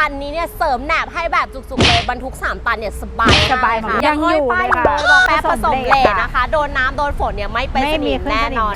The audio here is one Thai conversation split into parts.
คันนี้เนี่ยเสริมแหนบให้แบบจุกๆเลยบรรทุก 3 ตันเนี่ยสบายสบายมากค่ะยังอยู่ป้ายเลยเลค่ะยบอกแป๊บผผสสมมเลเลททค่ะนะคะ โดนน้ำโดนฝนเนี่ยไม่เป็นไม่สมีนิมขึ้นแน่สนิมนอน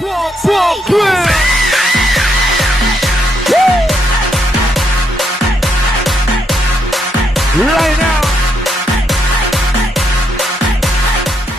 right now.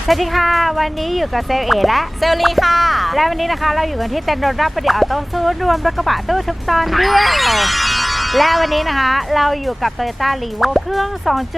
สวัสดีค่ะ วันนี้อยู่กับเซลเอและเซลลีค่ะ และวันนี้นะคะเราอยู่กันที่เต็นท์รถรับประดิษฐ์ออโต้ซูรวมรถกระบะตู้ทึบตอนเดียว และวันนี้นะคะเราอยู่กับ Toyota r e v o เครื่อง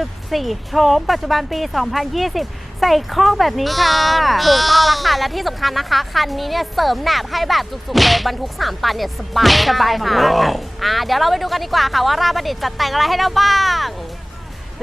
2.4 โฉมปัจจุบันปี 2020 ใส่คอกแบบนี้ค่ะ ถูกต้องแล้วค่ะ และที่สำคัญนะคะ คันนี้เนี่ยเสริมแหนบให้แบบจุกๆเลยบรรทุก 3 ตันเนี่ยสบายสบายมากๆค่ะ อ่าเดี๋ยวเราไปดูกันดีกว่าค่ะว่าราประดิษฐ์จัดแต่งอะไรให้เราบ้าง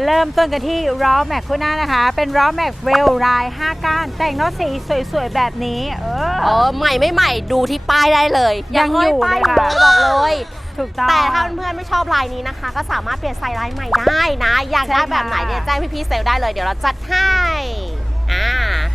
เริ่มต้นกันที่ล้อแม็กคู่หน้านะคะ เป็นล้อแม็กเวลลาย 5 ก้าน แต่งน็อตสีสวยๆ แบบนี้ เออเออใหม่ไม่ใหม่ดูที่ป้ายได้เลยยังอยู่ห้ป้ายเลยค่ะบอกเลย ถูกต้องแต่ถ้าเพื่อนๆไม่ชอบลายนี้นะคะ ก็สามารถเปลี่ยนใส่ลายใหม่ได้นะ อยากได้แบบไหนเนี่ยแจ้งพี่ๆเซลลได้เลยเดี๋ยวเราจัดให้ อ่า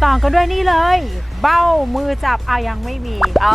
ต่อกันด้วยนี่เลย เบ้ามือจับอะยังไม่มีอ๋อ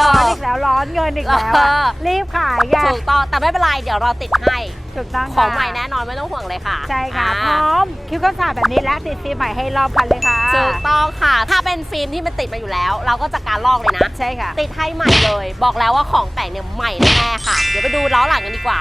ร้อนอีกแล้วร้อนเงินอีกแล้วอะเออ รีบขายไงถูกต้องแต่ไม่เป็นไรเดี๋ยวเราติดให้ถูกต้องของค่ะใหม่แน่นอนไม่ต้องห่วงเลยค่ะใช่ค่ะ พอ่าร้อม คิ้วกันสาดแบบนี้และติดฟิล์มใหม่ให้รอบคันเลยค่ะถูกต้องค่ะ ถ้าเป็นฟิล์มที่มันติดมาอยู่แล้ว เราก็จัดการลอกเลยนะ ใช่ค่ะ ติดให้ใหม่เลย บอกแล้วว่าของแต่งเนี่ยใหม่แน่ๆค่ะ เดี๋ยวไปดูล้อหลังกันดีกว่า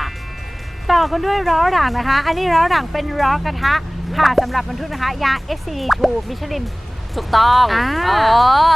ต่อกันด้วยล้อหลังนะคะ อันนี้ล้อหลังเป็นล้อกระทะ ค่ะสำหรับบรรทุกนะคะยาง XCD2 มิชลิน ถูกต้องอ่า เอ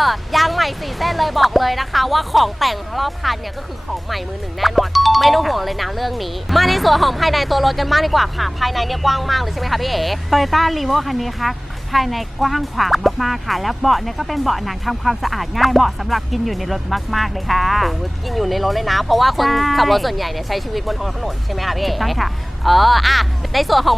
อยางใหม่สี่เส้นเลยบอกเลยนะคะ ว่าของแต่งรอบคันเนี่ยก็คือของใหม่มือหนึ่งแน่นอน ไม่ต้องห่วงเลยนะเรื่องนี้ มาในส่วนของภายในตัวรถกันมากดีกว่าค่ะ ภายในเนี่ยกว้างมากเลยใช่ไหมคะพี่เอ๋ โตโยต้ารีโวคันนี้ค่ะภายในกว้างขวางมากๆค่ะ แล้วเบาะเนี่ยก็เป็นเบาะหนังทำความสะอาดง่ายเหมาะสำหรับกินอยู่ในรถมาก ๆ เลยค่ะ โอ้โหกินอยู่ในรถเลยนะ เพราะว่าคนใช่ ขับรถส่วนใหญ่เนี่ยใช้ชีวิตบนท้องถนนใช่ไหมคะพี่ถูเอ๋กต้องค่ะ เอออะในส่วนของ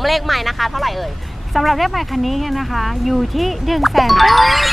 เลขใหม่นะคะ เท่าไหร่เอ่ย สำหรับเลขใหม่คันนี้เนี่ยนะคะ อยู่ที่1นึ่งแสน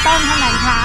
ต้นเท่านั้นค่ะ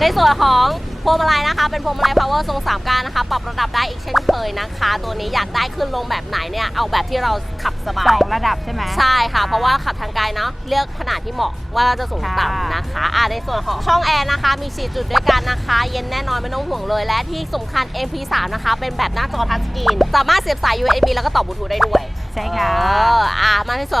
ในส่วนของ พวงมาลัยนะคะ เป็นพวงมาลัย power ทรงสามการนะคะ ปรับระดับได้อีกเช่นเคยนะคะ ตัวนี้อยากได้ขึ้นลงแบบไหนเนี่ย เอาแบบที่เราขับสบาสอยงระดับใช่ไหม ใช่ค่ะ เพราะว่าขับทางไกลเนาะเลือกขนาดที่เหมาะว่าเราจะสูงค่ะต่ำนะคะอ่าในส่วนของช่องแอร์นะคะ มี 4 จุดด้วยกันนะคะ เย็นแน่นอนไม่ต้องห่วงเลย และที่สำคัญ MP3 นะคะ เป็นแบบหน้าจอทัชสกรีน สามารถเสียบสาย USB แล้วก็ต่อบลูทูธได้ด้วยใช่ค่ะ เอออ่ามาในส่ว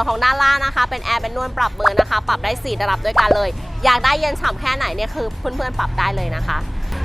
นของด้านล่างนะคะ เป็นแอร์เป็นนวลปรับเบอร์นะคะ ปรับได้ 4 ระดับด้วยกันเลย อยากได้เย็นฉ่ำแค่ไหนเนี่ยคือเพื่อนๆปรับได้เลยนะคะ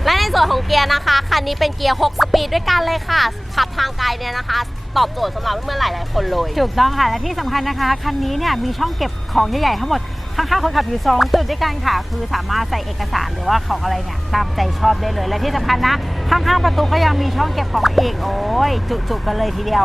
และในส่วนของเกียร์นะคะคันนี้เป็นเกียร์ 6 สปีดด้วยกันเลยค่ะ ขับทางไกลเนี่ยนะคะ ตอบโจทย์สำหรับเพื่อนๆหลายคนเลย ถูกต้องค่ะ และที่สำคัญนะคะ คันนี้เนี่ยมีช่องเก็บของใหญ่ๆทั้งหมด ข้างๆคนขับอยู่ 2 จุดด้วยกันค่ะ คือสามารถใส่เอกสารหรือว่าของอะไรเนี่ยตามใจชอบได้เลย และที่สำคัญนะ ข้างๆประตูก็ยังมีช่องเก็บของอีก โอ้ย จุกๆกันเลยทีเดียว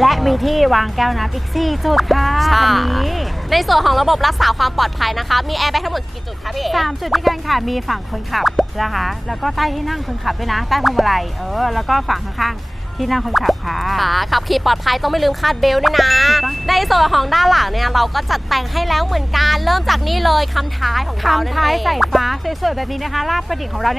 และมีที่วางแก้วน้ำอีก 4 จุดค่ะใช่คันนี้ ในส่วนของระบบรักษาความปลอดภัยนะคะ มีแอร์แบ็กทั้งหมดกี่จุดคะพี่เอ๋สามจุดด้วยกันค่ะ มีฝั่งคนขับนะคะ แล้วก็ใต้ที่นั่งคนขับด้วยนะ ใต้พวงมาลัย เออ แล้วก็ฝั่งข้างๆ ที่นั่งคนขับค่ะ ค่ะขับขี่ปลอดภัยต้องไม่ลืมคาดเบลต์ด้วยนะ ถูกต้อง ในส่วนของด้านหลังเนี่ยเราก็จัดแต่งให้แล้วเหมือนกัน เริ่มจากนี่เลยคำท้ายของเรานั่นคำท้ายเองใส่ฟ้าสวยๆแบบนี้นะคะลาบประดิษฐ์ของเราเ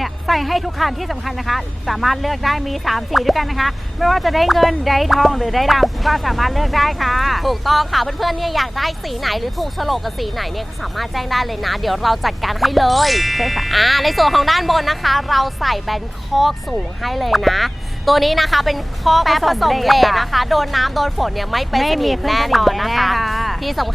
นี่ยใส่ให้ทุกคันที่สำคัญนะคะ สามารถเลือกได้มี3สีด้วยกันนะคะ ไม่ว่าจะได้เงินได้ทองหรือได้ดำก็สามารถเลือกได้ค่ะ ถูกต้องค่ะเพื่อนๆเนี่ยอยากได้สีไหนหรือถูกโฉลกกับสีไหนเนี่ยก็สามารถแจ้งได้เลยนะ เดี๋ยวเราจัดการให้เลยใช่ค่ะ อ่าในส่วนของด้านบนนะคะ เราใส่แบนคอกสูงให้เลยนะ ตัวนี้นะคะเป็นคอกแบบผสมเลทนะคะ โดนน้ำโดนฝนเนี่ยไม่เป็นไม่สมีนิมขึ้นแน่สนนิอมนนะแน่คะๆค่ะที่สำ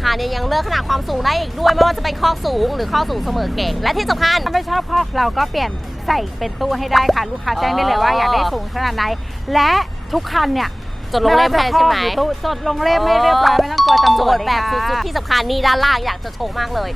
คัญเนี่ยยังเลือกขนาดความสูงได้อีกด้วยไม่ว่าจะเป็นคอกสูงหรือคอกสูงเสมอเก่ง และที่สำคัญถ้าไม่ชอบคอกเราก็เปลี่ยนใส่เป็นตู้ให้ได้ค่ะ ลูกค้าแจ้งได้เลยว่าอยากได้สูงขนาดไหนและทุกคันเนี่ยจดลงเล่มไม่ให้ว่าจะคใช่อกไหมรือตู้จดลงเล่มให้เรียบร้อยไม่ต้องกลัวตำรโจวจทเลย์ยแบบค่ะสุดๆที่สำคัญนี่ด้านล่างอยากจะโชว์มากเลย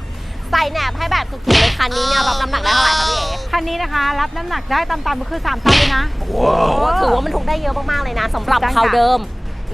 ใส่แหนบให้แบบสุดๆเลยคันนี้เนี่ยรับน้ำหนักได้เท่าไหร่คะพี่เอ๋คันนี้นะคะรับน้ำหนักได้ต่ำๆก็คือ 3 ตันเลยนะ โอ้ถือว่ามันทุกได้เยอะมากๆเลยนะสำหรับถูกต้องเขาค่ะเดิม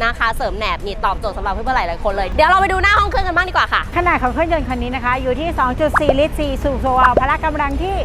นะคะ เสริมแหนบนี่ตอบโจทย์สำหรับเพื่อนๆหลายๆคนเลยเดี๋ยวเราไปดูหน้าห้องเครื่องกันบ้างดีกว่าค่ะ ขนาดของเครื่องยนต์คันนี้นะคะ อยู่ที่ 2.4 ลิตร4สูบโซวาลพละกำลังที่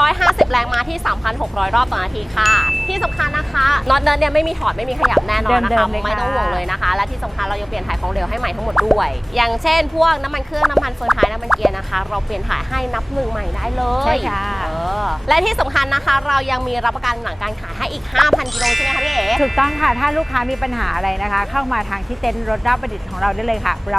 150 แรงม้าที่ 3,600 รอบต่อนาทีค่ะ ที่สำคัญนะคะ น็อตเนิร์ดเนี่ยไม่มีถอดไม่มีขยับแน่นอนนะเดิคะมๆเลยค่ะไม่ต้องห่วงเลยนะคะ และที่สำคัญเรายังเปลี่ยนถ่ายของเหลวให้ใหม่ทั้งหมดด้วย อย่างเช่น พวกน้ำมันเครื่องน้ำมันเฟืองท้ายน้ำมันเกียร์นะคะ เราเปลี่ยนถ่ายให้นับหนึ่งใหม่ได้เลยใช่ค่ะเออและที่สำคัญนะคะ เรายังมีรับประกันหลังการขายให้อีก 5,000กิโลใช่ไหมคะพี่เอ๋ถูกต้องค่ะถ้าลูกค้ามีปัญหาอะไรนะคะ เข้ามาทางที่เต็นท์รถรับประดิษฐ์ของเราได้เลยค่ะ เร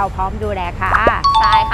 าพร้อมดูแลค่ะใช่ค่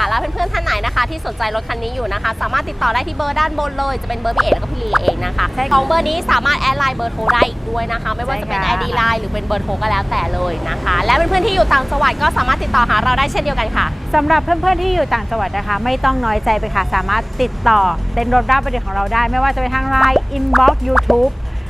ะแล้วเพื่อนๆ ท่านไหนนะคะที่สนใจรถคันนี้อยู่นะคะ สามารถติดต่อได้ที่เบอร์ด้านบนเลย จะเป็นเบอร์พี่เอกแล้วก็พี่ลีเองนะคะใช่ค่ะของเบอร์นี้สามารถแอดไลน์เบอร์โทรได้อีกด้วยนะคะ ไม่ว่าจะเป็น ใช่ค่ะ ID ไลน์หรือเป็นเบอร์โทรก็แล้วแต่เลยนะคะ และเพื่อนๆที่อยู่ต่างจังหวัดก็สามารถติดต่อหาเราได้เช่นเดียวกันค่ะ สำหรับเพื่อนๆที่อยู่ต่างจังหวัดนะคะ ไม่ต้องน้อยใจไปค่ะ สามารถติดต่อเต็นท์รถรับประดิษฐ์ของเราได้ ไม่ว่าจะเป็นทางไลน์อินบ็อกซ์ยูทูบ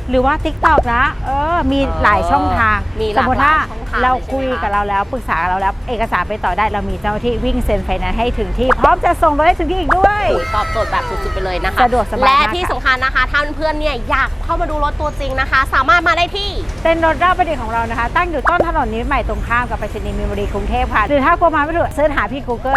หรือว่า TikTok นะเออมีเออหลายช่องทางมีหสลามกมติถ้าหลายช่องทางเราเลยใช่ไหมคุยคะ กับเราแล้วปรึกษากับเราแล้ว เอกสารไปต่อได้เรามีเจ้าหน้าที่วิ่งเซ็นไฟแนนซ์ให้ถึงที่ พร้อมจะส่งรถให้ถึงที่อีกด้วย โอ้ยตอบโจทย์แบบสุดๆไปเลยนะคะ สะดวกสบายและมากที่ค่ะ สำคัญนะคะถ้าเพื่อนๆเนี่ยอยากเข้ามาดูรถตัวจริงนะคะ สามารถมาได้ที่ เต็นท์รถรับประดิษฐ์ของเรานะคะ ตั้งอยู่ต้นถนนนิมิตรใหม่ตรงข้ามกับไปรษณีย์มีนบุรีกรุงเทพค่ะ หรือถ้ากลัวมาไม่ถูกเสิร์ชหาพี่ Google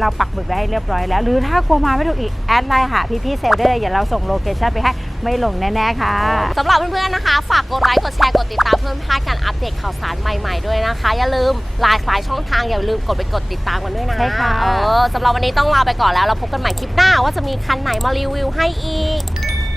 เราปักหมุดไว้ให้เรียบร้อยแล้ว หรือถ้ากลัวมาไม่ถูกอีก แอดไลน์หาพี่ๆเซลล์ได้เลย อย่าเราส่งโลเคชั่นไปให้ ไม่หลงแน่ๆค่ะสำหรับเพื่อนๆนะคะ ฝากกดไลค์กดแชร์กดติดตามเพื่อไม่พลาดการอัปเดตข่าวสารใหม่ๆด้วยนะคะ อย่าลืมหลายหลายช่องทางอย่าลืมกดไปกดติดตามกันด้วยนะใช่ค่ะเออสำหรับวันนี้ต้องลาไปก่อนแล้วเราพบกันใหม่คลิปหน้าว่าจะมีคันไหนมารีวิวให้อีก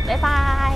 บ๊ายบาย